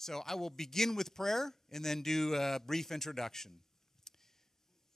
So I will begin with prayer and then do a brief introduction.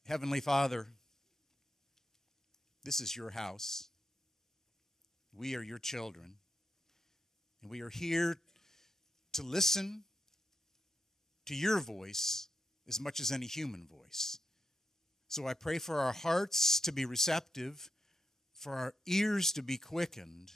Heavenly Father, this is your house. We are your children. And we are here to listen to your voice as much as any human voice. So I pray for our hearts to be receptive, for our ears to be quickened,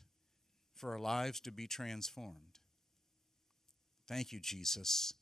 for our lives to be transformed. Thank you, Jesus,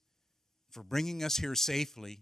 for bringing us here safely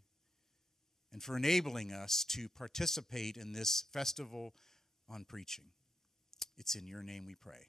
and for enabling us to participate in this festival on preaching. It's in your name we pray.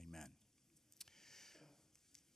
Amen.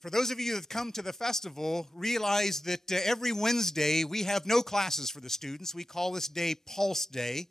For those of you that have come to the festival, realize that uh, every Wednesday we have no classes for the students. We call this day Pulse Day.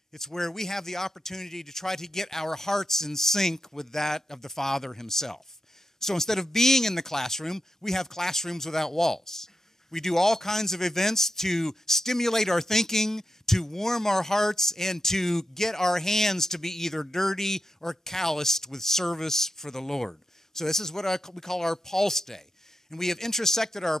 It's where we have the opportunity to try to get our hearts in sync with that of the Father Himself. So instead of being in the classroom, we have classrooms without walls. We do all kinds of events to stimulate our thinking, to warm our hearts, and to get our hands to be either dirty or calloused with service for the Lord. So, this is what we call our Pulse Day. And we have intersected our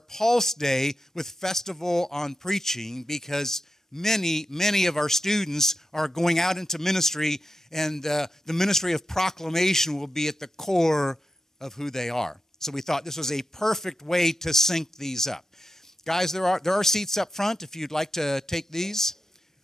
Pulse Day with Festival on Preaching because many, many of our students are going out into ministry, and uh, the ministry of proclamation will be at the core of who they are. So, we thought this was a perfect way to sync these up. Guys, there are, there are seats up front if you'd like to take these.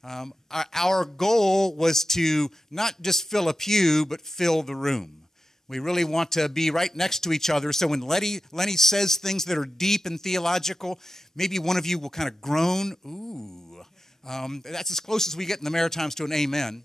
Um, our, our goal was to not just fill a pew, but fill the room. We really want to be right next to each other. So when Lenny, Lenny says things that are deep and theological, maybe one of you will kind of groan. Ooh. Um, that's as close as we get in the Maritimes to an amen.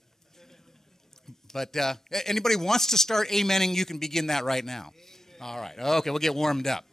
But uh, anybody wants to start amening, you can begin that right now. All right. Okay, we'll get warmed up.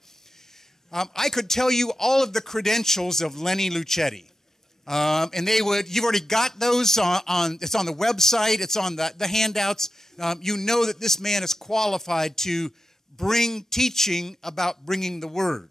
Um, I could tell you all of the credentials of Lenny Luchetti. Um, and they would, you've already got those on, on, it's on the website, it's on the, the handouts. Um, you know that this man is qualified to bring teaching about bringing the word.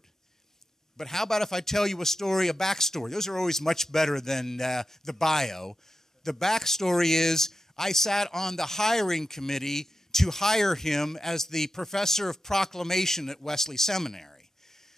But how about if I tell you a story, a backstory? Those are always much better than uh, the bio. The backstory is I sat on the hiring committee to hire him as the professor of proclamation at Wesley Seminary.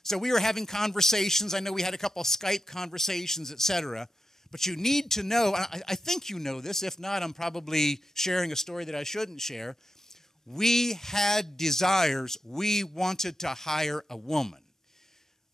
So we were having conversations. I know we had a couple Skype conversations, etc. But you need to know, I, I think you know this. If not, I'm probably sharing a story that I shouldn't share. We had desires. We wanted to hire a woman.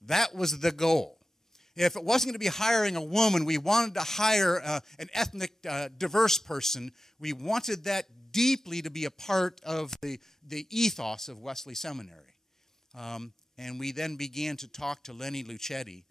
That was the goal. If it wasn't going to be hiring a woman, we wanted to hire uh, an ethnic uh, diverse person. We wanted that deeply to be a part of the, the ethos of Wesley Seminary. Um, and we then began to talk to Lenny Luchetti.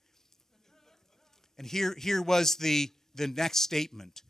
And here, here was the, the next statement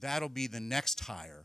that'll be the next hire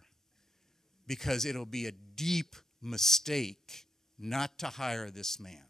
because it'll be a deep mistake not to hire this man.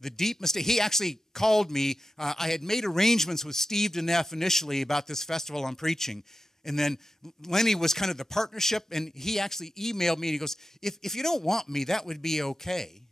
The deep mistake. He actually called me. Uh, I had made arrangements with Steve DeNeff initially about this festival on preaching. And then Lenny was kind of the partnership, and he actually emailed me and he goes, If, if you don't want me, that would be okay.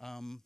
Um,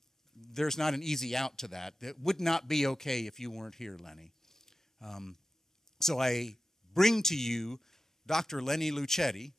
there's not an easy out to that. It would not be okay if you weren't here, Lenny. Um, so I bring to you Dr. Lenny Luchetti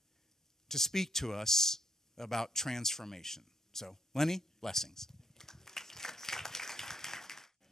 to speak to us about transformation. So, Lenny, blessings.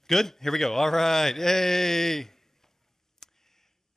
Good. Here we go. All right. Yay.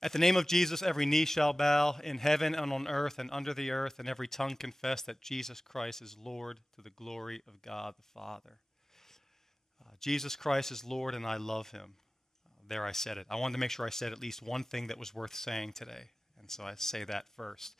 At the name of Jesus, every knee shall bow in heaven and on earth and under the earth, and every tongue confess that Jesus Christ is Lord to the glory of God the Father. Jesus Christ is Lord and I love him. Uh, there I said it. I wanted to make sure I said at least one thing that was worth saying today. And so I say that first.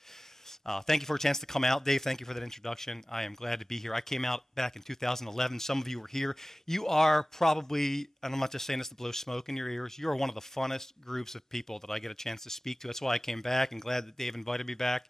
Uh, thank you for a chance to come out. Dave, thank you for that introduction. I am glad to be here. I came out back in 2011. Some of you were here. You are probably, and I'm not just saying this to blow smoke in your ears, you are one of the funnest groups of people that I get a chance to speak to. That's why I came back and glad that Dave invited me back.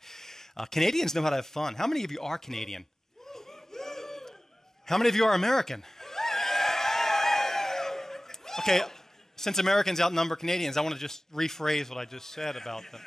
Uh, Canadians know how to have fun. How many of you are Canadian? How many of you are American? Okay, since Americans outnumber Canadians, I want to just rephrase what I just said about them.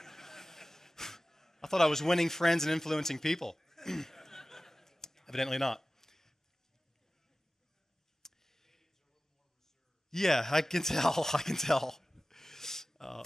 I thought I was winning friends and influencing people. Evidently not. Yeah, I can tell. I can tell. Uh,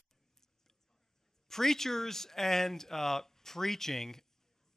preachers and uh, preaching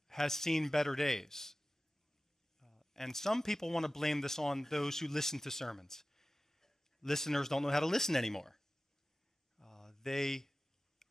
has seen better days. Uh, And some people want to blame this on those who listen to sermons. Listeners don't know how to listen anymore. Uh, they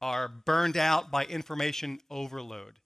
are burned out by information overload.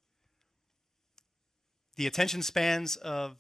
The attention spans of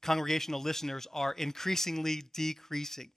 congregational listeners are increasingly decreasing.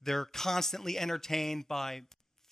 They're constantly entertained by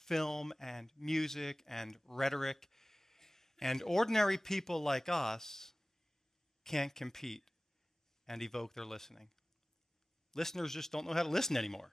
film and music and rhetoric. And ordinary people like us can't compete and evoke their listening. Listeners just don't know how to listen anymore.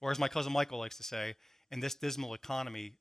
Or, as my cousin Michael likes to say, in this dismal economy,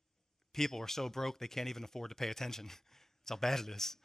people are so broke they can't even afford to pay attention. That's how bad it is.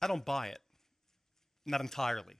I don't buy it, not entirely.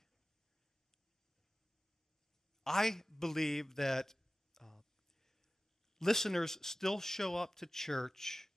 I believe that uh, listeners still show up to church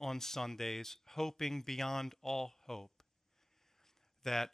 on Sundays hoping beyond all hope that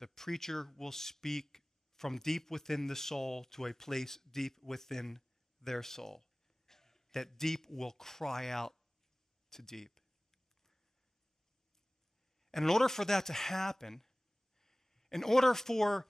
the preacher will speak from deep within the soul to a place deep within their soul. That deep will cry out to deep. And in order for that to happen, in order for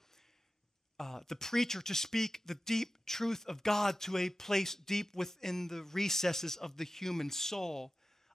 uh, the preacher to speak the deep truth of God to a place deep within the recesses of the human soul,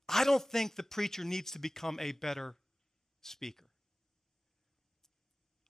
I don't think the preacher needs to become a better speaker.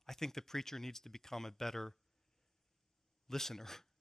I think the preacher needs to become a better listener.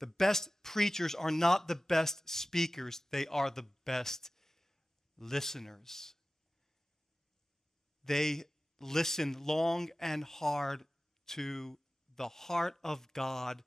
The best preachers are not the best speakers, they are the best listeners. They listen long and hard to the heart of God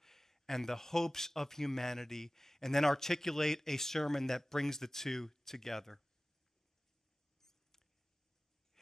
and the hopes of humanity, and then articulate a sermon that brings the two together.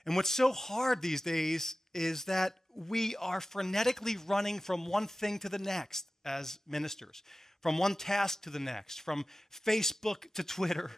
And what's so hard these days is that we are frenetically running from one thing to the next as ministers, from one task to the next, from Facebook to Twitter.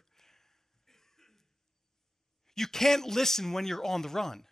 You can't listen when you're on the run.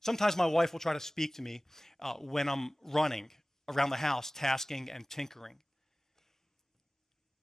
Sometimes my wife will try to speak to me uh, when I'm running around the house, tasking and tinkering.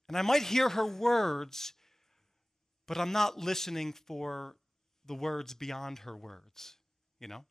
And I might hear her words, but I'm not listening for the words beyond her words, you know?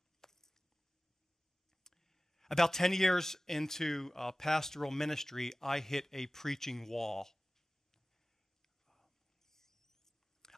About 10 years into uh, pastoral ministry, I hit a preaching wall.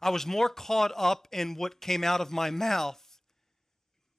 I was more caught up in what came out of my mouth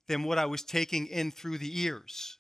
than what I was taking in through the ears.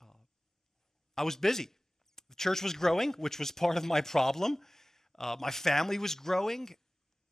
Uh, I was busy. The church was growing, which was part of my problem. Uh, my family was growing,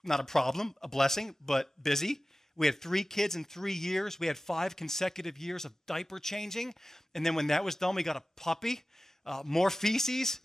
not a problem, a blessing, but busy. We had three kids in three years. We had five consecutive years of diaper changing. And then when that was done, we got a puppy, uh, more feces.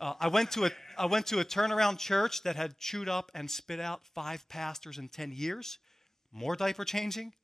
Uh, I, went to a, I went to a turnaround church that had chewed up and spit out five pastors in 10 years. More diaper changing.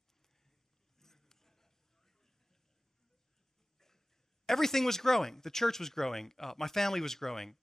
Everything was growing. The church was growing. Uh, my family was growing.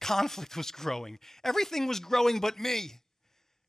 Conflict was growing. Everything was growing but me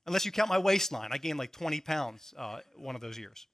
unless you count my waistline. I gained like 20 pounds uh, one of those years.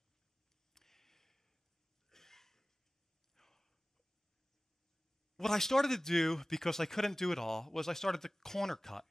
What I started to do, because I couldn't do it all, was I started to corner cut.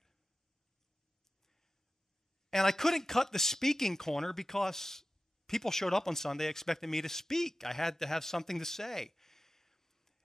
And I couldn't cut the speaking corner because people showed up on Sunday expecting me to speak. I had to have something to say.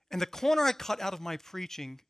And the corner I cut out of my preaching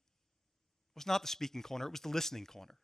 was not the speaking corner, it was the listening corner.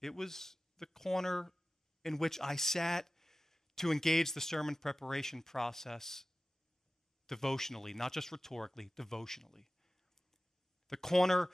It was the corner in which I sat to engage the sermon preparation process devotionally, not just rhetorically, devotionally. The corner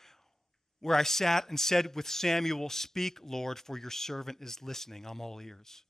where I sat and said with Samuel, Speak, Lord, for your servant is listening. I'm all ears.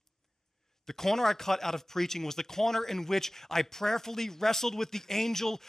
The corner I cut out of preaching was the corner in which I prayerfully wrestled with the angel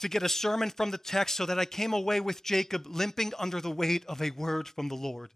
to get a sermon from the text so that I came away with Jacob limping under the weight of a word from the Lord.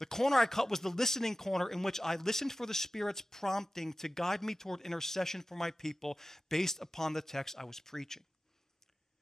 The corner I cut was the listening corner in which I listened for the Spirit's prompting to guide me toward intercession for my people based upon the text I was preaching.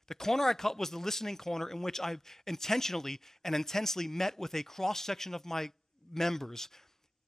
The corner I cut was the listening corner in which I intentionally and intensely met with a cross section of my members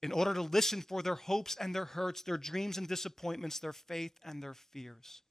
in order to listen for their hopes and their hurts, their dreams and disappointments, their faith and their fears.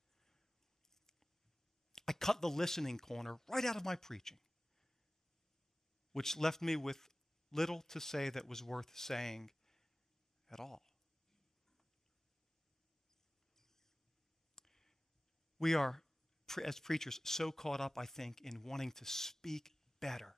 I cut the listening corner right out of my preaching, which left me with little to say that was worth saying at all. We are, as preachers, so caught up, I think, in wanting to speak better,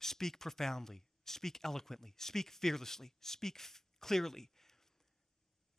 speak profoundly, speak eloquently, speak fearlessly, speak f- clearly.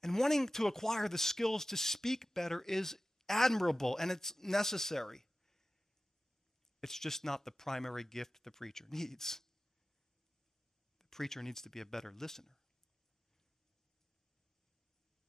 And wanting to acquire the skills to speak better is admirable and it's necessary. It's just not the primary gift the preacher needs. Preacher needs to be a better listener.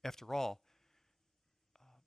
After all, uh,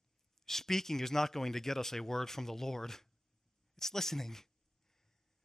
speaking is not going to get us a word from the Lord, it's listening.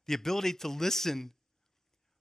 The ability to listen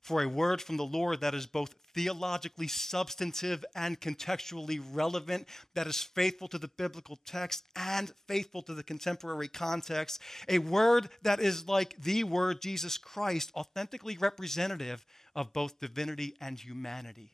for a word from the Lord that is both theologically substantive and contextually relevant, that is faithful to the biblical text and faithful to the contemporary context, a word that is like the word Jesus Christ, authentically representative of both divinity and humanity.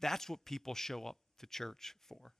That's what people show up to church for.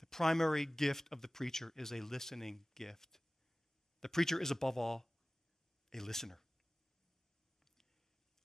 The primary gift of the preacher is a listening gift. The preacher is, above all, a listener.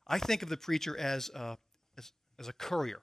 I think of the preacher as a, as, as a courier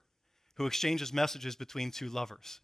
who exchanges messages between two lovers.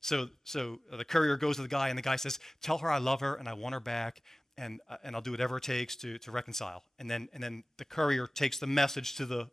So, so the courier goes to the guy, and the guy says, Tell her I love her and I want her back, and, uh, and I'll do whatever it takes to, to reconcile. And then, and then the courier takes the message to the,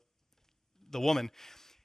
the woman.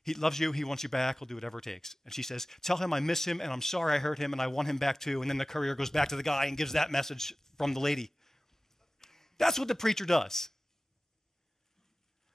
He loves you, he wants you back, he'll do whatever it takes. And she says, Tell him I miss him, and I'm sorry I hurt him, and I want him back too. And then the courier goes back to the guy and gives that message from the lady. That's what the preacher does.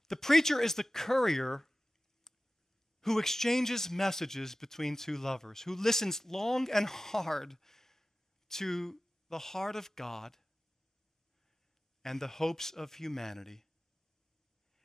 The preacher is the courier who exchanges messages between two lovers, who listens long and hard to the heart of God and the hopes of humanity.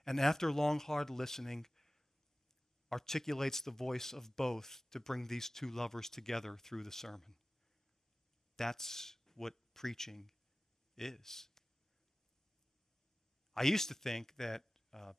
And after long, hard listening, articulates the voice of both to bring these two lovers together through the sermon. That's what preaching is. I used to think that uh,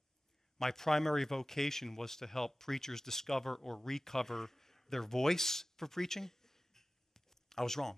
my primary vocation was to help preachers discover or recover their voice for preaching. I was wrong.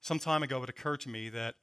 Some time ago, it occurred to me that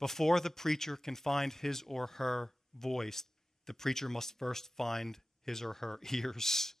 before the preacher can find his or her voice, the preacher must first find his or her ears.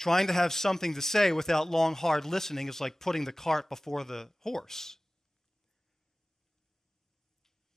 Trying to have something to say without long, hard listening is like putting the cart before the horse.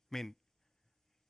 I mean,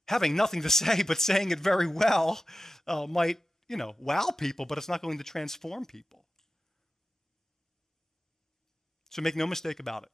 having nothing to say but saying it very well uh, might, you know, wow people, but it's not going to transform people. So make no mistake about it.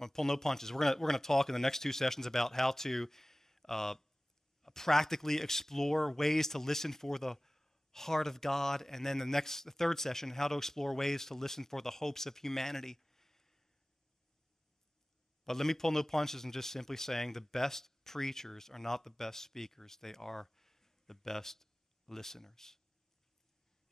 I'm to pull no punches. We're going to, we're to talk in the next two sessions about how to uh, practically explore ways to listen for the heart of God, and then the next, the third session, how to explore ways to listen for the hopes of humanity. But let me pull no punches and just simply saying the best preachers are not the best speakers, they are the best listeners.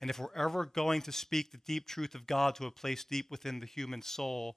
And if we're ever going to speak the deep truth of God to a place deep within the human soul,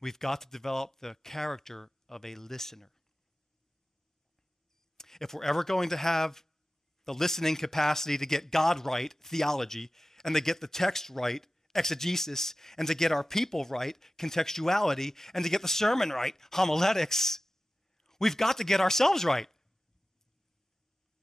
we've got to develop the character of a listener. If we're ever going to have the listening capacity to get God right, theology, and to get the text right, exegesis, and to get our people right, contextuality, and to get the sermon right, homiletics. We've got to get ourselves right.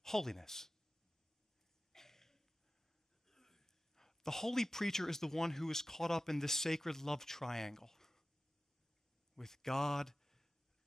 Holiness. The holy preacher is the one who is caught up in this sacred love triangle with God,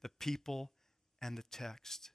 the people, and the text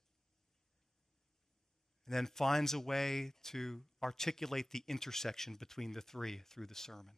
and then finds a way to articulate the intersection between the three through the sermon.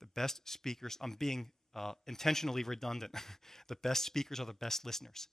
The best speakers, I'm being uh, intentionally redundant, the best speakers are the best listeners.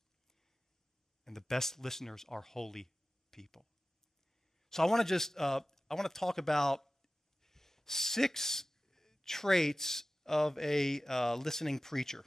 And the best listeners are holy people. So I want to just, uh, I want to talk about six traits of a uh, listening preacher.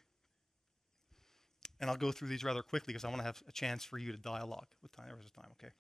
And I'll go through these rather quickly because I want to have a chance for you to dialogue with time. There was a time, okay.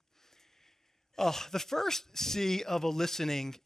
Uh, the first C of a listening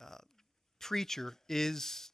uh, preacher is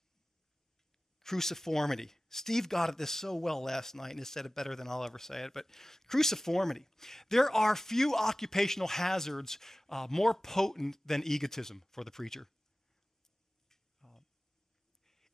cruciformity. Steve got at this so well last night and has said it better than I'll ever say it, but cruciformity. There are few occupational hazards uh, more potent than egotism for the preacher.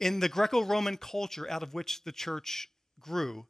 In the Greco Roman culture out of which the church grew,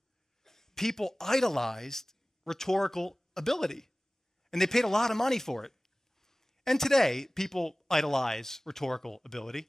people idolized rhetorical ability, and they paid a lot of money for it. And today, people idolize rhetorical ability,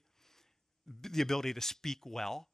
the ability to speak well.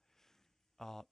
Uh,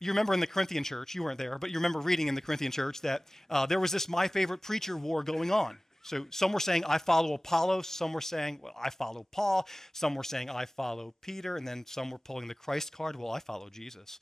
you remember in the Corinthian church, you weren't there, but you remember reading in the Corinthian church that uh, there was this my favorite preacher war going on. So some were saying, I follow Apollo. Some were saying, well, I follow Paul. Some were saying, I follow Peter. And then some were pulling the Christ card. Well, I follow Jesus.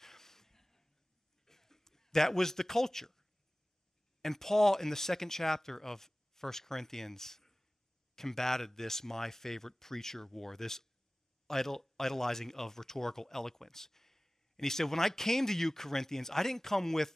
That was the culture. And Paul, in the second chapter of 1 Corinthians, combated this my favorite preacher war, this idol, idolizing of rhetorical eloquence. And he said, When I came to you, Corinthians, I didn't come with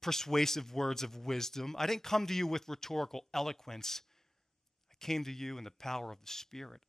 persuasive words of wisdom, I didn't come to you with rhetorical eloquence. I came to you in the power of the Spirit.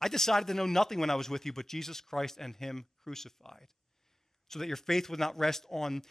I decided to know nothing when I was with you but Jesus Christ and Him crucified, so that your faith would not rest on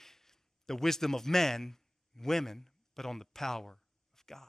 the wisdom of men, and women, but on the power of God.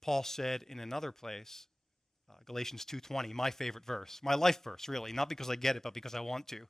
Paul said in another place, uh, Galatians 2:20, my favorite verse, my life verse really, not because I get it but because I want to.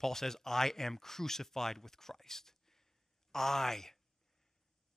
Paul says, "I am crucified with Christ." I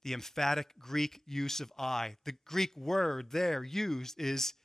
the emphatic Greek use of I. The Greek word there used is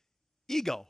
ego.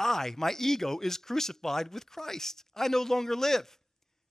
I, my ego, is crucified with Christ. I no longer live.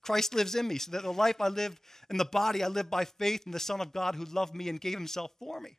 Christ lives in me, so that the life I live in the body, I live by faith in the Son of God who loved me and gave himself for me.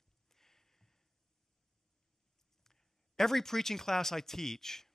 Every preaching class I teach,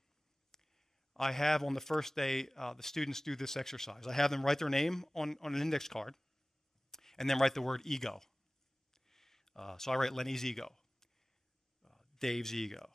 I have on the first day, uh, the students do this exercise. I have them write their name on, on an index card and then write the word ego. Uh, so I write Lenny's ego, uh, Dave's ego,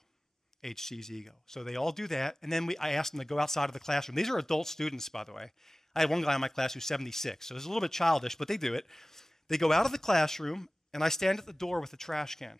HC's ego. So they all do that, and then we, I ask them to go outside of the classroom. These are adult students, by the way. I had one guy in my class who's 76, so it's a little bit childish, but they do it. They go out of the classroom, and I stand at the door with a trash can.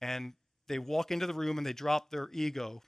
And they walk into the room and they drop their ego,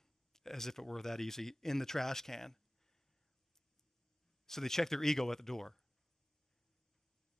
as if it were that easy, in the trash can. So they check their ego at the door.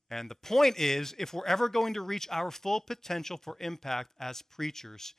And the point is if we're ever going to reach our full potential for impact as preachers,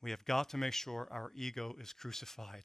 we have got to make sure our ego is crucified.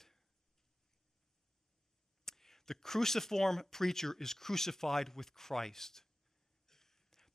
The cruciform preacher is crucified with Christ.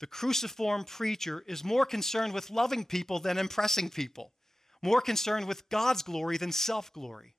The cruciform preacher is more concerned with loving people than impressing people, more concerned with God's glory than self glory.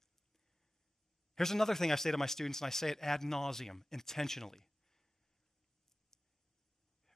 Here's another thing I say to my students, and I say it ad nauseum, intentionally.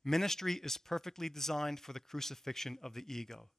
Ministry is perfectly designed for the crucifixion of the ego.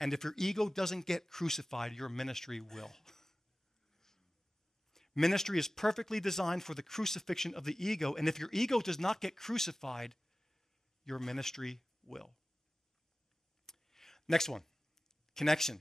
And if your ego doesn't get crucified, your ministry will. Ministry is perfectly designed for the crucifixion of the ego. And if your ego does not get crucified, your ministry will. Next one connection.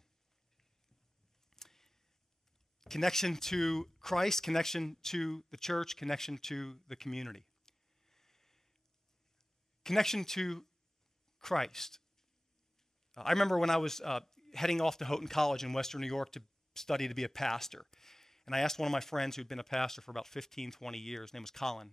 Connection to Christ, connection to the church, connection to the community. Connection to Christ. Uh, I remember when I was uh, heading off to Houghton College in Western New York to study to be a pastor. And I asked one of my friends who'd been a pastor for about 15, 20 years, his name was Colin.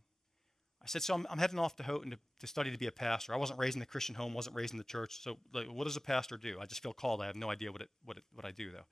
I said, So I'm, I'm heading off to Houghton to, to, study to be a pastor. I wasn't raised in the Christian home, wasn't raised in the church. So, like, what does a pastor do? I just feel called. I have no idea what, it, what, it, what I do, though.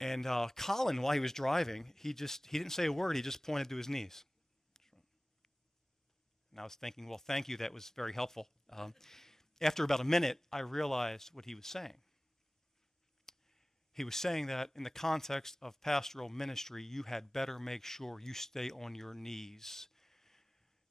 And uh, Colin, while he was driving, he just he didn't say a word. He just pointed to his knees. And I was thinking, well, thank you. That was very helpful. Um, after about a minute, I realized what he was saying. He was saying that in the context of pastoral ministry, you had better make sure you stay on your knees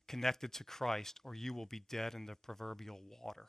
connected to Christ, or you will be dead in the proverbial water.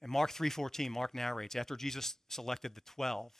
In Mark 3:14, Mark narrates, after Jesus selected the 12,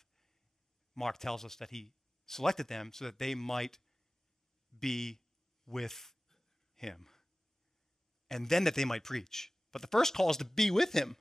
Mark tells us that he selected them so that they might be with him, and then that they might preach. But the first call is to be with him.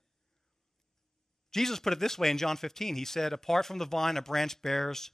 Jesus put it this way in John 15. He said, Apart from the vine, a branch bears.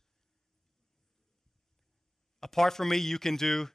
Apart from me, you can do.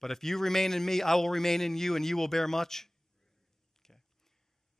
But if you remain in me, I will remain in you, and you will bear much. Okay.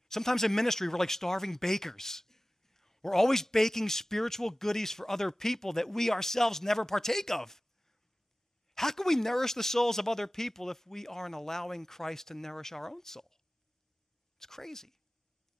Sometimes in ministry, we're like starving bakers. We're always baking spiritual goodies for other people that we ourselves never partake of. How can we nourish the souls of other people if we aren't allowing Christ to nourish our own soul? It's crazy.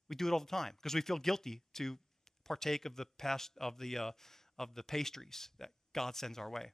We do it all the time because we feel guilty to partake of the past of the uh, of the pastries that God sends our way.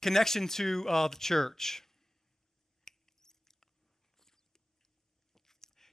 Connection to uh, the church.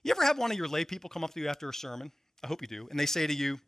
You ever have one of your lay people come up to you after a sermon? I hope you do, and they say to you,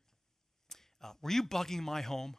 uh, "Were you bugging my home?"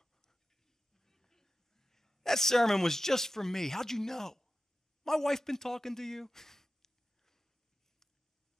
That sermon was just for me. How'd you know? My wife been talking to you?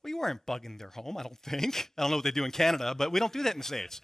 Well, you weren't bugging their home, I don't think. I don't know what they do in Canada, but we don't do that in the States.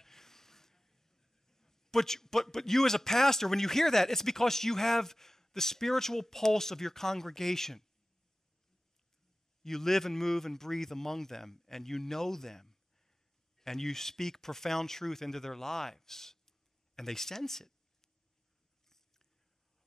But, but, but you, as a pastor, when you hear that, it's because you have the spiritual pulse of your congregation. You live and move and breathe among them, and you know them, and you speak profound truth into their lives, and they sense it.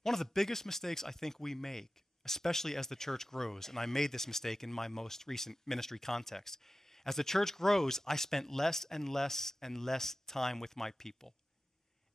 One of the biggest mistakes I think we make especially as the church grows. And I made this mistake in my most recent ministry context. As the church grows, I spent less and less and less time with my people.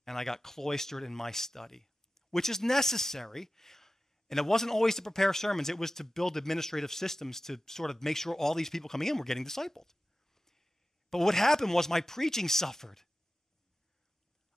And I got cloistered in my study, which is necessary. And it wasn't always to prepare sermons, it was to build administrative systems to sort of make sure all these people coming in were getting discipled. But what happened was my preaching suffered.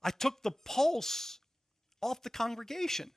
I took the pulse off the congregation.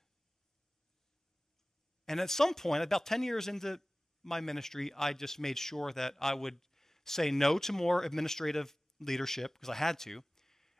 And at some point, about 10 years into my ministry, I just made sure that I would say no to more administrative leadership because I had to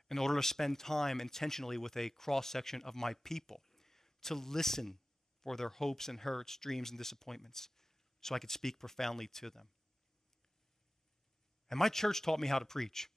in order to spend time intentionally with a cross section of my people to listen for their hopes and hurts, dreams and disappointments so I could speak profoundly to them. And my church taught me how to preach.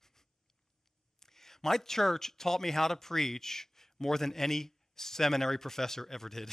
My church taught me how to preach more than any seminary professor ever did.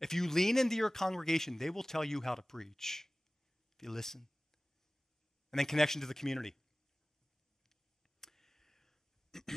If you lean into your congregation, they will tell you how to preach if you listen. And then connection to the community.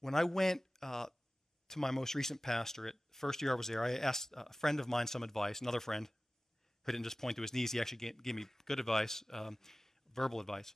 when I went uh, to my most recent pastorate, first year I was there, I asked a friend of mine some advice, another friend who didn't just point to his knees, he actually gave, gave me good advice, um, verbal advice.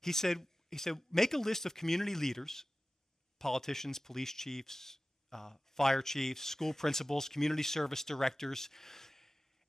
He said, he said, make a list of community leaders, politicians, police chiefs, uh, fire chiefs, school principals, community service directors,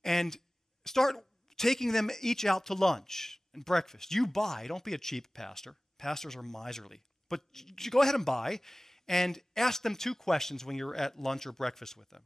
and start taking them each out to lunch and breakfast. You buy, don't be a cheap pastor. Pastors are miserly. But go ahead and buy and ask them two questions when you're at lunch or breakfast with them.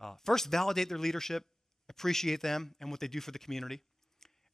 Uh, first, validate their leadership, appreciate them and what they do for the community,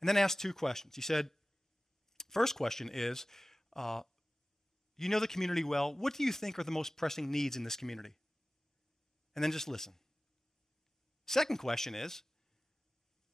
and then ask two questions. He said, First question is, uh, you know the community well. What do you think are the most pressing needs in this community? And then just listen. Second question is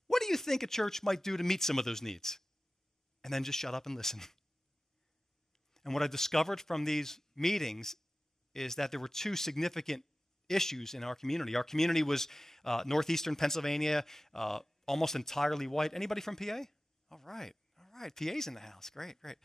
what do you think a church might do to meet some of those needs? And then just shut up and listen. And what I discovered from these meetings is that there were two significant issues in our community. Our community was uh, northeastern Pennsylvania, uh, almost entirely white. Anybody from PA? All right, all right. PA's in the house. Great, great.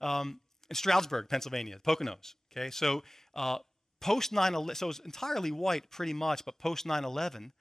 Um, in Stroudsburg, Pennsylvania, the Poconos. Okay, so uh, post 9 11, so it was entirely white pretty much, but post 9 11,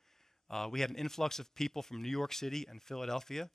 uh, we had an influx of people from New York City and Philadelphia,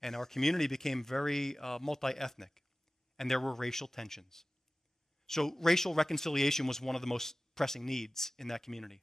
and our community became very uh, multi ethnic, and there were racial tensions. So, racial reconciliation was one of the most pressing needs in that community.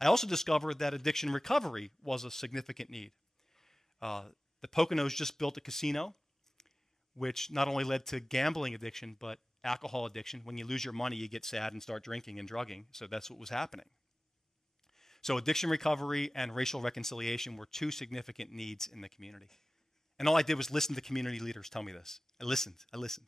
I also discovered that addiction recovery was a significant need. Uh, the Poconos just built a casino which not only led to gambling addiction, but alcohol addiction. When you lose your money, you get sad and start drinking and drugging. So that's what was happening. So addiction recovery and racial reconciliation were two significant needs in the community. And all I did was listen to community leaders tell me this. I listened. I listened.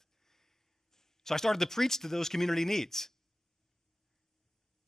So I started to preach to those community needs.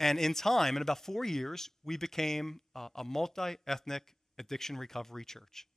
And in time, in about four years, we became a multi ethnic addiction recovery church.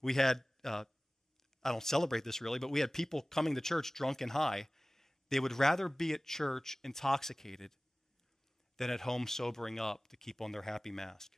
We had uh, I don't celebrate this really, but we had people coming to church drunk and high. They would rather be at church intoxicated than at home sobering up to keep on their happy mask.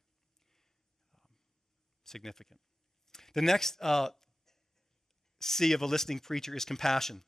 Um, significant. The next uh, C of a listening preacher is compassion.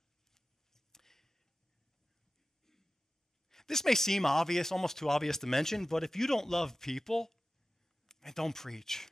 This may seem obvious, almost too obvious to mention, but if you don't love people, don't preach.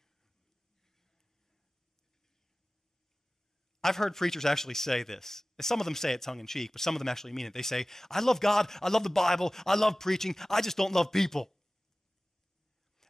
I've heard preachers actually say this. Some of them say it tongue in cheek, but some of them actually mean it. They say, I love God, I love the Bible, I love preaching, I just don't love people.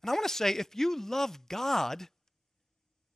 And I want to say, if you love God,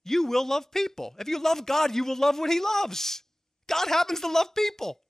you will love people. If you love God, you will love what He loves. God happens to love people.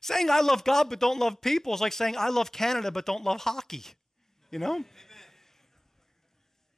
Saying I love God but don't love people is like saying I love Canada but don't love hockey. You know? Amen.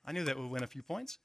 I knew that would win a few points.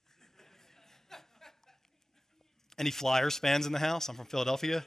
Any Flyers fans in the house? I'm from Philadelphia.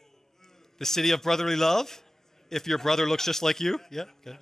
The city of brotherly love. If your brother looks just like you. Yeah, okay.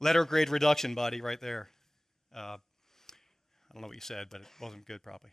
Letter grade reduction, buddy, right there. Uh, I don't know what you said, but it wasn't good, probably.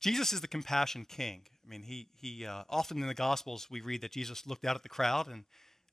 Jesus is the compassion king. I mean, he, he uh, often in the Gospels we read that Jesus looked out at the crowd and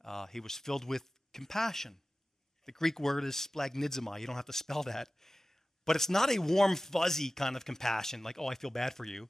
uh, he was filled with compassion. The Greek word is splanchnizomai. You don't have to spell that. But it's not a warm, fuzzy kind of compassion, like, oh, I feel bad for you.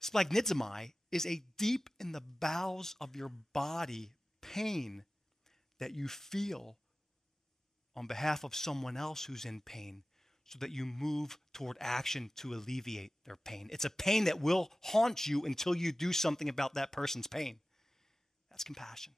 Splanchnizomai is a deep in the bowels of your body pain that you feel on behalf of someone else who's in pain so that you move toward action to alleviate their pain. It's a pain that will haunt you until you do something about that person's pain. That's compassion.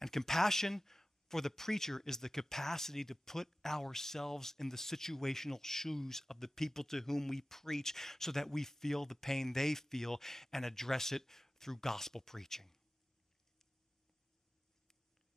And compassion for the preacher is the capacity to put ourselves in the situational shoes of the people to whom we preach so that we feel the pain they feel and address it through gospel preaching.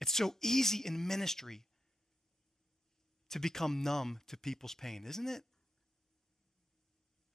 It's so easy in ministry to become numb to people's pain, isn't it?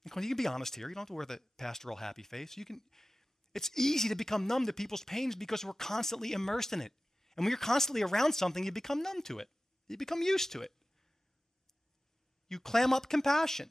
You can be honest here. You don't have to wear the pastoral happy face. You can. It's easy to become numb to people's pains because we're constantly immersed in it. And when you're constantly around something, you become numb to it. You become used to it. You clam up compassion.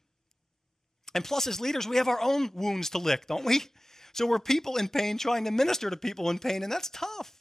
And plus, as leaders, we have our own wounds to lick, don't we? So we're people in pain trying to minister to people in pain, and that's tough.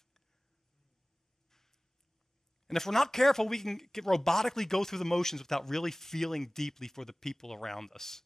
And if we're not careful, we can get robotically go through the motions without really feeling deeply for the people around us.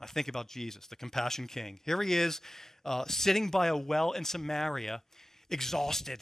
I think about Jesus, the compassion king. Here he is, uh, sitting by a well in Samaria, exhausted.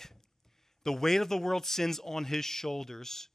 The weight of the world's sins on his shoulders.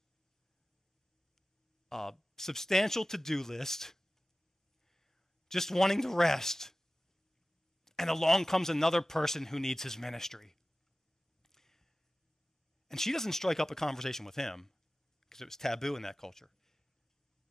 Uh, substantial to do list. Just wanting to rest. And along comes another person who needs his ministry. And she doesn't strike up a conversation with him because it was taboo in that culture.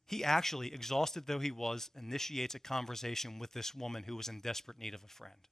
He actually, exhausted though he was, initiates a conversation with this woman who was in desperate need of a friend.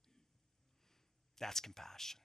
That's compassion.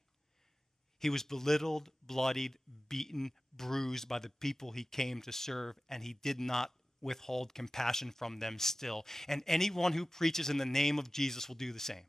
He was belittled, bloodied, beaten, bruised by the people he came to serve, and he did not withhold compassion from them still. And anyone who preaches in the name of Jesus will do the same.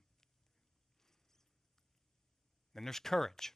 Then there's courage.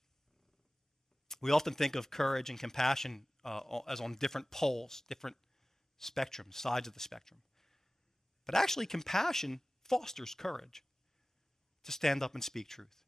We often think of courage and compassion uh, as on different poles, different spectrums, sides of the spectrum. But actually, compassion fosters courage to stand up and speak truth.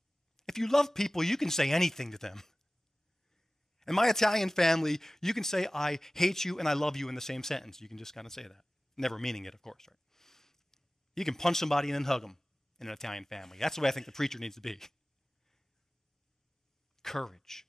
If you love people, you can say anything to them. In my Italian family, you can say, I hate you and I love you in the same sentence. You can just kind of say that. Never meaning it, of course, right? You can punch somebody and then hug them in an Italian family. That's the way I think the preacher needs to be. Courage.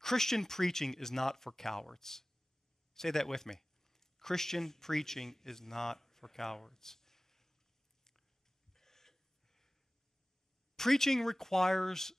Christian preaching is not for cowards. Say that with me. Christian preaching is not for cowards. Preaching requires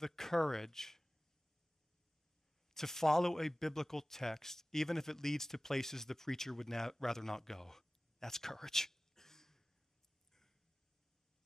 the courage to follow a biblical text, even if it leads to places the preacher would na- rather not go. That's courage.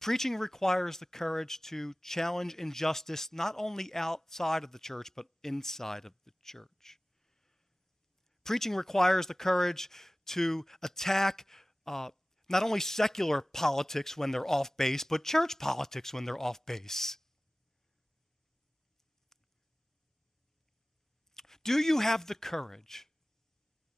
Preaching requires the courage to challenge injustice not only outside of the church, but inside of the church. Preaching requires the courage to attack uh, not only secular politics when they're off base, but church politics when they're off base. Do you have the courage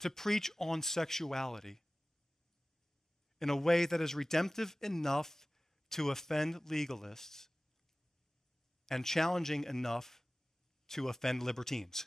to preach on sexuality in a way that is redemptive enough to offend legalists and challenging enough to offend libertines?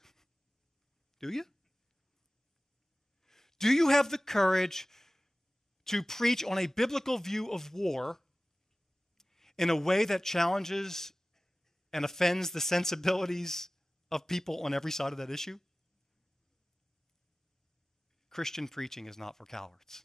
Do you? Do you have the courage to preach on a biblical view of war in a way that challenges and offends the sensibilities of people on every side of that issue? Christian preaching is not for cowards.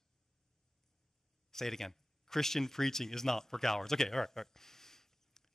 Say it again. Christian preaching is not for cowards. Okay, all right, all right.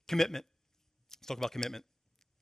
Commitment. Let's talk about commitment.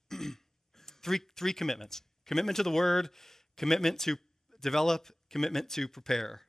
three, three commitments commitment to the word, commitment to develop, commitment to prepare.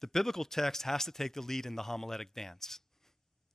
The biblical text has to take the lead in the homiletic dance.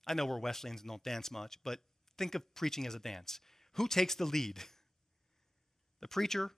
I know we're Wesleyans and don't dance much, but think of preaching as a dance. Who takes the lead? The preacher,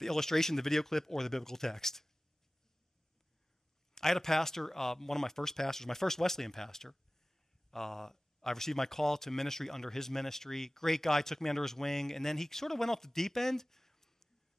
the illustration, the video clip, or the biblical text? I had a pastor, uh, one of my first pastors, my first Wesleyan pastor. Uh, I received my call to ministry under his ministry. Great guy, took me under his wing, and then he sort of went off the deep end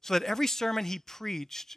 so that every sermon he preached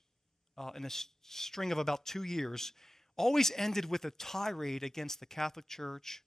uh, in a string of about two years always ended with a tirade against the Catholic Church,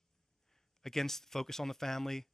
against focus on the family,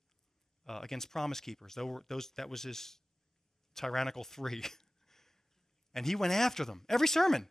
uh, against Promise Keepers. Those, that was his tyrannical three. and he went after them every sermon.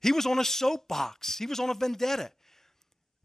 He was on a soapbox, he was on a vendetta.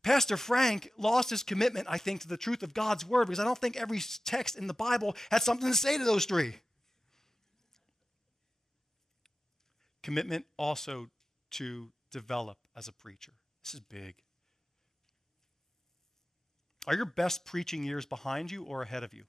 Pastor Frank lost his commitment, I think, to the truth of God's word because I don't think every text in the Bible had something to say to those three. Commitment also to develop as a preacher. This is big. Are your best preaching years behind you or ahead of you?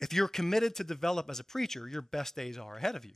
If you're committed to develop as a preacher, your best days are ahead of you.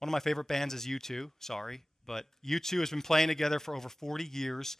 One of my favorite bands is U2, sorry, but U2 has been playing together for over 40 years,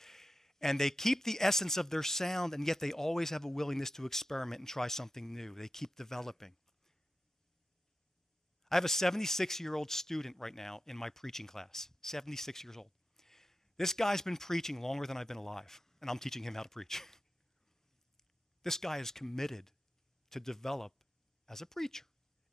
and they keep the essence of their sound, and yet they always have a willingness to experiment and try something new. They keep developing. I have a 76 year old student right now in my preaching class, 76 years old. This guy's been preaching longer than I've been alive, and I'm teaching him how to preach. this guy is committed to develop as a preacher.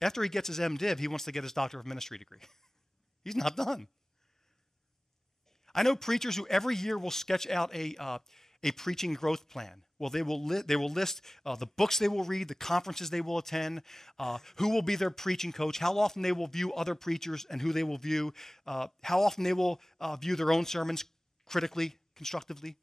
After he gets his MDiv, he wants to get his Doctor of Ministry degree. He's not done. I know preachers who every year will sketch out a, uh, a preaching growth plan. Well, they will, li- they will list uh, the books they will read, the conferences they will attend, uh, who will be their preaching coach, how often they will view other preachers and who they will view, uh, how often they will uh, view their own sermons critically, constructively.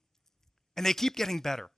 And they keep getting better.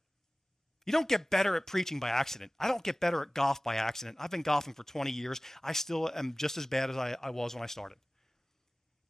You don't get better at preaching by accident. I don't get better at golf by accident. I've been golfing for 20 years. I still am just as bad as I, I was when I started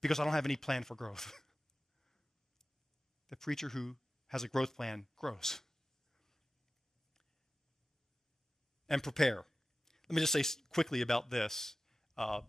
because I don't have any plan for growth. the preacher who has a growth plan grows. And prepare. Let me just say quickly about this. Uh,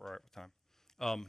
we're at what time? Um,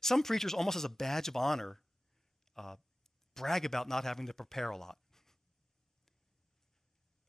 some preachers, almost as a badge of honor, uh, brag about not having to prepare a lot.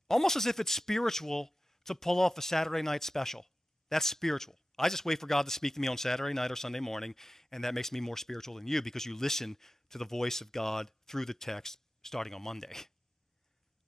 Almost as if it's spiritual to pull off a Saturday night special. That's spiritual. I just wait for God to speak to me on Saturday night or Sunday morning, and that makes me more spiritual than you because you listen to the voice of God through the text starting on Monday.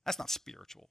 That's not spiritual.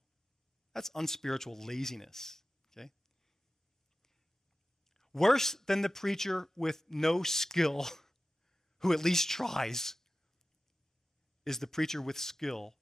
That's unspiritual laziness. Okay? Worse than the preacher with no skill who at least tries is the preacher with skill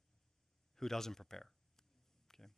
who doesn't prepare. Okay.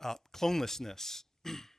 Uh, clonelessness.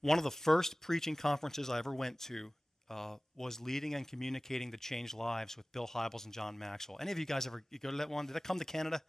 One of the first preaching conferences I ever went to uh, was leading and communicating the changed lives with Bill Hybels and John Maxwell. Any of you guys ever go to that one? Did that come to Canada?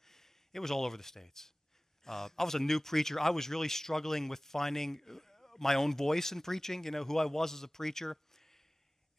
It was all over the States. Uh, I was a new preacher. I was really struggling with finding uh, my own voice in preaching, you know, who I was as a preacher.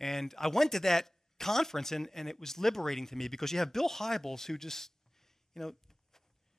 And I went to that conference, and, and it was liberating to me because you have Bill Hybels, who just, you know,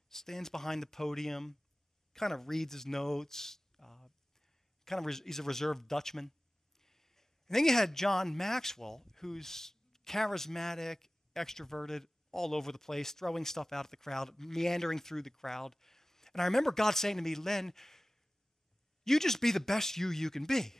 stands behind the podium, kind of reads his notes, kind of res- he's a reserved Dutchman. And then you had John Maxwell, who's charismatic, extroverted, all over the place, throwing stuff out at the crowd, meandering through the crowd. And I remember God saying to me, Len, you just be the best you you can be.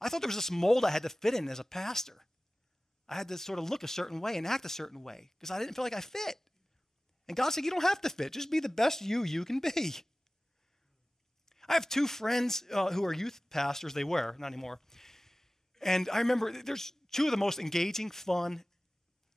I thought there was this mold I had to fit in as a pastor. I had to sort of look a certain way and act a certain way because I didn't feel like I fit. And God said, You don't have to fit, just be the best you you can be. I have two friends uh, who are youth pastors, they were, not anymore. And I remember there's two of the most engaging, fun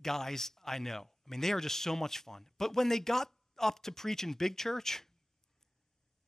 guys I know. I mean, they are just so much fun. But when they got up to preach in big church,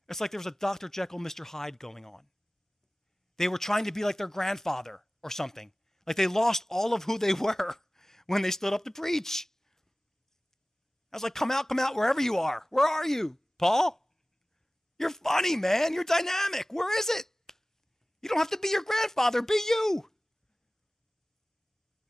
it's like there was a Dr. Jekyll, Mr. Hyde going on. They were trying to be like their grandfather or something. Like they lost all of who they were when they stood up to preach. I was like, come out, come out, wherever you are. Where are you, Paul? You're funny, man. You're dynamic. Where is it? You don't have to be your grandfather, be you.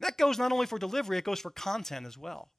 That goes not only for delivery, it goes for content as well.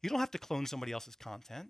You don't have to clone somebody else's content.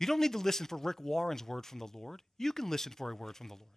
You don't need to listen for Rick Warren's word from the Lord. You can listen for a word from the Lord.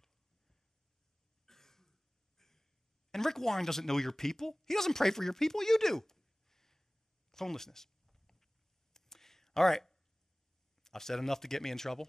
And Rick Warren doesn't know your people. He doesn't pray for your people. You do. Clonelessness. All right. I've said enough to get me in trouble.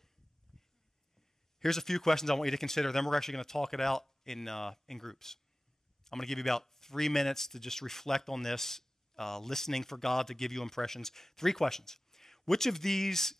Here's a few questions I want you to consider. Then we're actually going to talk it out in, uh, in groups. I'm going to give you about three minutes to just reflect on this, uh, listening for God to give you impressions. Three questions. Which of these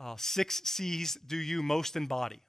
uh, six C's do you most embody?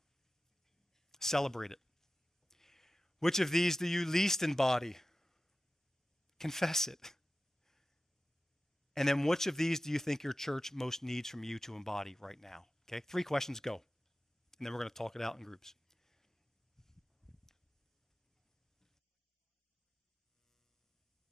Celebrate it. Which of these do you least embody? Confess it. And then which of these do you think your church most needs from you to embody right now? Okay, three questions, go and then we're going to talk it out in groups.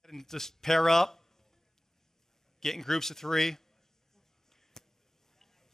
And just pair up, get in groups of three,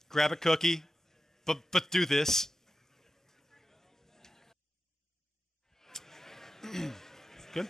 grab a cookie, but, but do this. Good?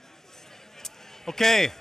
Okay.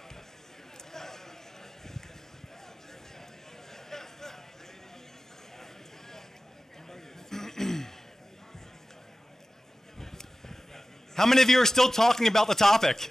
How many of you are still talking about the topic?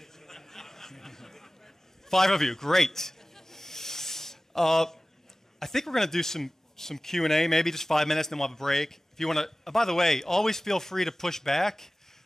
Five of you, great. Uh, I think we're going to do some some Q and A, maybe just five minutes, then we'll have a break. If you want to, uh, by the way, always feel free to push back.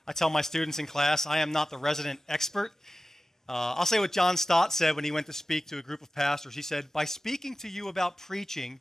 I tell my students in class, I am not the resident expert. Uh, I'll say what John Stott said when he went to speak to a group of pastors. He said, "By speaking to you about preaching,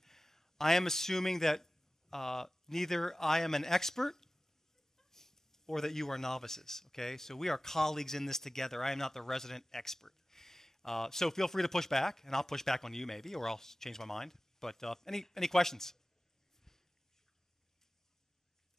I am assuming that uh, neither I am an expert or that you are novices. Okay, so we are colleagues in this together. I am not the resident expert. Uh, so feel free to push back, and I'll push back on you maybe, or I'll change my mind. But uh, any any questions?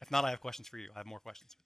If not, I have questions for you. I have more questions.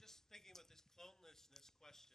Just thinking about this clonelessness question.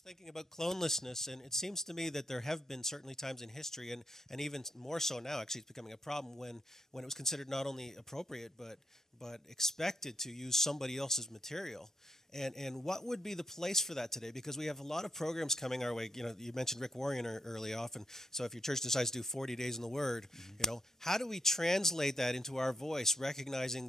Just thinking about clonelessness, and it seems to me that there have been certainly times in history, and, and even more so now, actually, it's becoming a problem when, when it was considered not only appropriate but but expected to use somebody else's material. And, and what would be the place for that today? Because we have a lot of programs coming our way. You know, you mentioned Rick Warren early off, and so if your church decides to do 40 days in the Word, mm-hmm. you know, how do we translate that into our voice, recognizing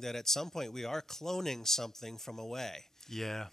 that at some point we are cloning something from away? Yeah.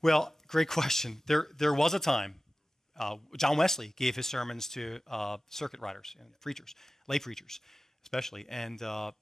Well, great question. There, there was a time uh, John Wesley gave his sermons to uh, circuit riders and preachers, lay preachers, especially, and uh,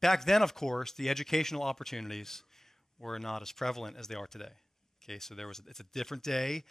Back then, of course, the educational opportunities were not as prevalent as they are today. Okay, so there was a, it's a different day,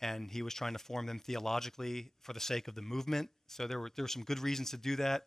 and he was trying to form them theologically for the sake of the movement. So there were there were some good reasons to do that.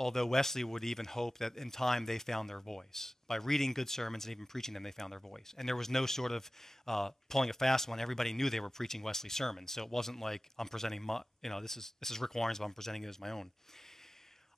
Although Wesley would even hope that in time they found their voice by reading good sermons and even preaching them, they found their voice. And there was no sort of uh, pulling a fast one. Everybody knew they were preaching Wesley's sermons, so it wasn't like I'm presenting my, you know, this is this is Rick Warren's, but I'm presenting it as my own.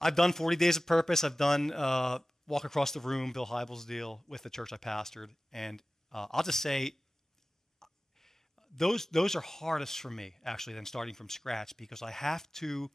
I've done 40 Days of Purpose. I've done uh, walk across the room, Bill Hybels' deal with the church I pastored, and uh, I'll just say those those are hardest for me actually than starting from scratch because I have to.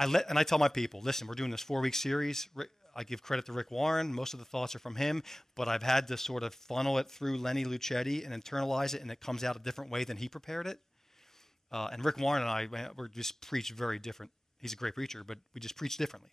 I let and I tell my people, listen, we're doing this four week series. I give credit to Rick Warren. Most of the thoughts are from him, but I've had to sort of funnel it through Lenny Luchetti and internalize it, and it comes out a different way than he prepared it. Uh, and Rick Warren and I, we're just preach very different. He's a great preacher, but we just preach differently.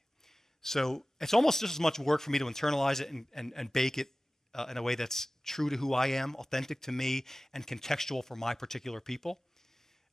So it's almost just as much work for me to internalize it and, and, and bake it uh, in a way that's true to who I am, authentic to me, and contextual for my particular people.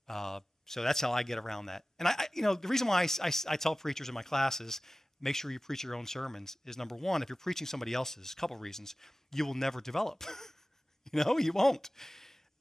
Uh, so that's how I get around that. And I, I you know, the reason why I, I, I, tell preachers in my classes, make sure you preach your own sermons, is number one, if you're preaching somebody else's, a couple reasons, you will never develop. you know, you won't.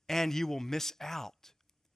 And you will miss out.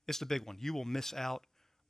It's the big one. You will miss out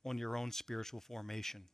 on your own spiritual formation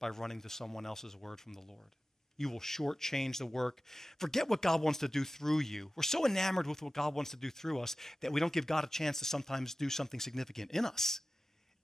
by running to someone else's word from the Lord. You will shortchange the work. Forget what God wants to do through you. We're so enamored with what God wants to do through us that we don't give God a chance to sometimes do something significant in us.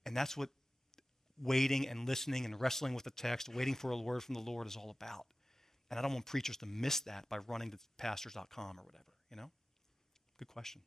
And that's what waiting and listening and wrestling with the text, waiting for a word from the Lord is all about. And I don't want preachers to miss that by running to pastors.com or whatever, you know? Good question.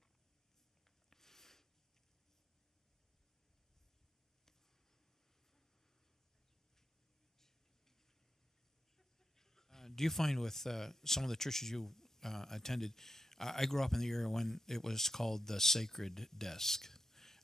Uh, do you find with uh, some of the churches you uh, attended, I grew up in the era when it was called the sacred desk,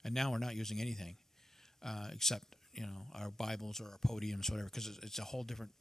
and now we're not using anything uh, except you know our Bibles or our podiums, whatever, because it's, it's a whole different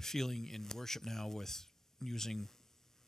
feeling in worship now with using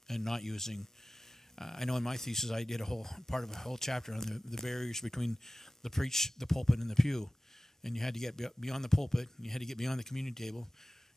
and not using. Uh, I know in my thesis I did a whole part of a whole chapter on the, the barriers between the preach, the pulpit, and the pew, and you had to get beyond the pulpit, you had to get beyond the community table,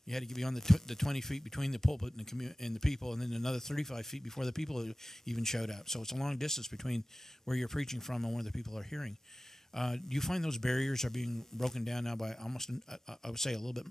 you had to get beyond the, tw- the 20 feet between the pulpit and the, commu- and the people, and then another 35 feet before the people even showed up. So it's a long distance between where you're preaching from and where the people are hearing. Uh, do you find those barriers are being broken down now by almost, uh, I would say, a little bit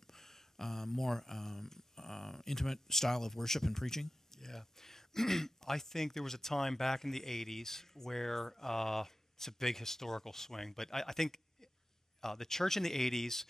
uh, more um, uh, intimate style of worship and preaching? Yeah. I think there was a time back in the 80s where uh, it's a big historical swing, but I, I think uh, the church in the 80s,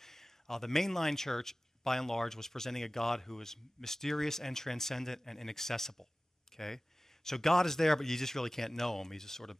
uh, the mainline church, by and large, was presenting a God who is mysterious and transcendent and inaccessible. Okay? So God is there, but you just really can't know him. He's just sort of.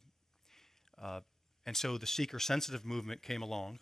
And so the seeker sensitive movement came along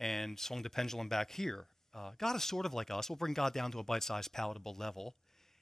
and swung the pendulum back here. Uh, God is sort of like us. We'll bring God down to a bite sized, palatable level.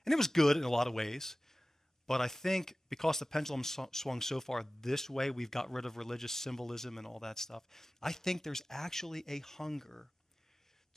And it was good in a lot of ways. But I think because the pendulum sw- swung so far this way, we've got rid of religious symbolism and all that stuff. I think there's actually a hunger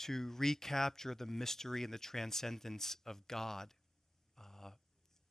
to recapture the mystery and the transcendence of God uh,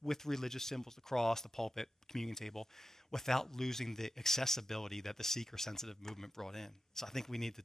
with religious symbols, the cross, the pulpit, communion table, without losing the accessibility that the seeker sensitive movement brought in. So I think we need to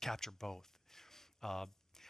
capture both. Uh,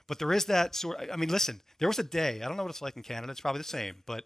but there is that sort. I mean, listen. There was a day. I don't know what it's like in Canada. It's probably the same. But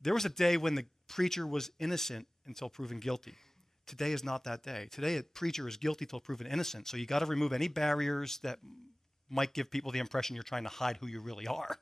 there was a day when the preacher was innocent until proven guilty. Today is not that day. Today, a preacher is guilty till proven innocent. So you got to remove any barriers that might give people the impression you're trying to hide who you really are.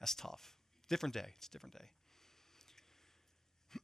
That's tough. Different day. It's a different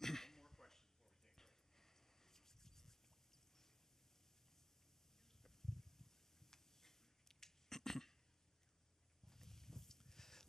day.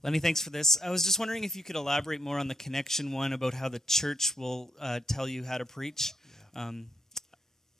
Lenny, thanks for this. I was just wondering if you could elaborate more on the connection one about how the church will uh, tell you how to preach. Um,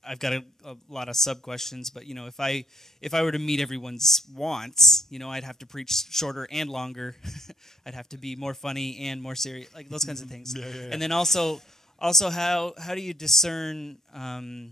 I've got a, a lot of sub questions, but you know, if I if I were to meet everyone's wants, you know, I'd have to preach shorter and longer. I'd have to be more funny and more serious, like those kinds of things. Yeah, yeah, yeah. And then also, also how how do you discern, um,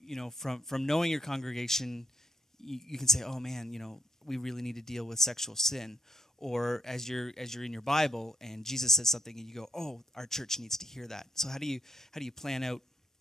you know, from from knowing your congregation, you, you can say, oh man, you know, we really need to deal with sexual sin or as you're as you're in your bible and jesus says something and you go oh our church needs to hear that so how do you how do you plan out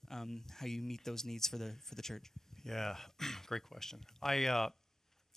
um, how you meet those needs for the for the church Yeah, great question. I, uh,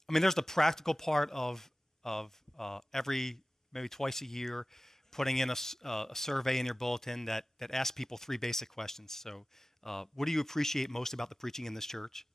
I mean, there's the practical part of of uh, every maybe twice a year, putting in a, uh, a survey in your bulletin that that asks people three basic questions. So, uh, what do you appreciate most about the preaching in this church?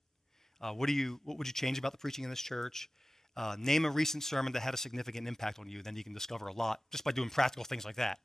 Uh, what do you what would you change about the preaching in this church? Uh, name a recent sermon that had a significant impact on you. Then you can discover a lot just by doing practical things like that.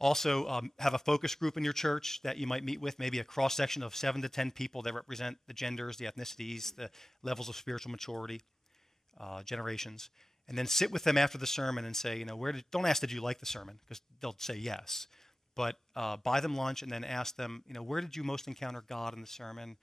Also, um, have a focus group in your church that you might meet with, maybe a cross section of seven to 10 people that represent the genders, the ethnicities, the levels of spiritual maturity, uh, generations. And then sit with them after the sermon and say, you know, where did, don't ask, did you like the sermon? Because they'll say yes. But uh, buy them lunch and then ask them, you know, where did you most encounter God in the sermon?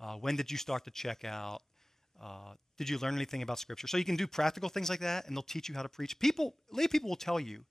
Uh, when did you start to check out? Uh, did you learn anything about Scripture? So you can do practical things like that, and they'll teach you how to preach. People, lay people will tell you.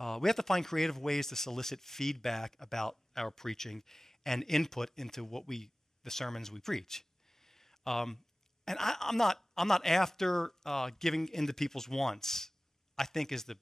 Uh, we have to find creative ways to solicit feedback about our preaching and input into what we, the sermons we preach. Um, and I, I'm not, I'm not after uh, giving into people's wants. I think as the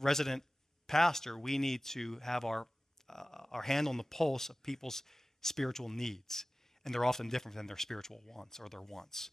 resident pastor, we need to have our, uh, our hand on the pulse of people's spiritual needs, and they're often different than their spiritual wants or their wants.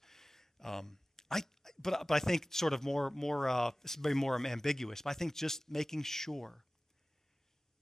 Um, I, but, but I think sort of more, more, uh, this may be more ambiguous, but I think just making sure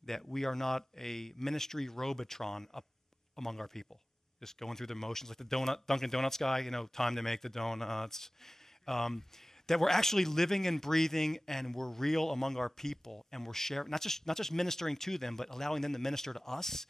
that we are not a ministry robotron up among our people, just going through the motions like the donut, Dunkin' Donuts guy, you know, time to make the donuts. Um, that we're actually living and breathing and we're real among our people and we're sharing, not just, not just ministering to them, but allowing them to minister to us.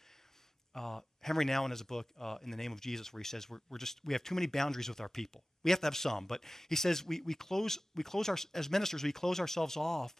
Uh, Henry Nouwen has a book uh, in the name of Jesus where he says we're, we're just we have too many boundaries with our people. We have to have some, but he says we, we close we close our as ministers we close ourselves off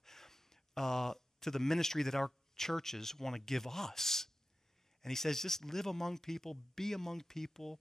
uh, to the ministry that our churches want to give us. And he says just live among people, be among people,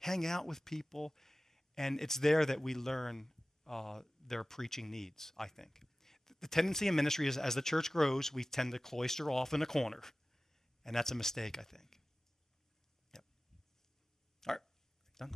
hang out with people, and it's there that we learn uh, their preaching needs. I think the tendency in ministry is as the church grows, we tend to cloister off in a corner. And that's a mistake, I think. Yep. All right. Done.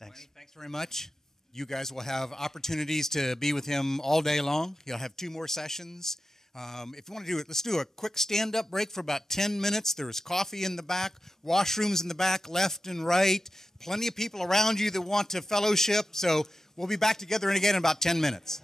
Thanks. Thanks very much. You guys will have opportunities to be with him all day long. He'll have two more sessions. Um, if you want to do it, let's do a quick stand up break for about 10 minutes. There's coffee in the back, washrooms in the back, left and right. Plenty of people around you that want to fellowship. So we'll be back together again in about 10 minutes.